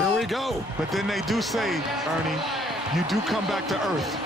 Here we go. But then they do say, Ernie, you do come back to earth.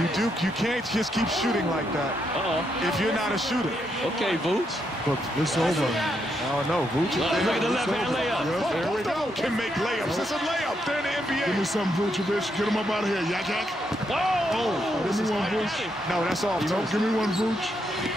You do. You can't just keep shooting like that Uh-oh. if you're not a shooter. Okay, Vooch. Look, it's over. I don't know. Vooch. Look, look at the left hand layup. Yep. Here we go. Can make layups. It's a layup. They're in the Give me NBA. some Vucevic. Get him up out of here. Yak yak. Oh! oh give me one Vooch. No, that's all. No, give me one Vooch.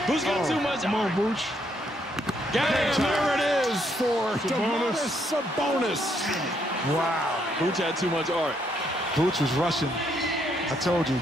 Who's got Oh, too much? Come on, Vooch. Got Oh, him. time. There it is. is for Sabonis. Domantas Sabonis. Wow. Vooch had too much art. Vooch was rushing. I told you.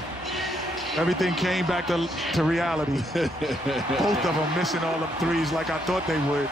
Everything came back to, to reality. Both of them missing all them threes like I thought they would.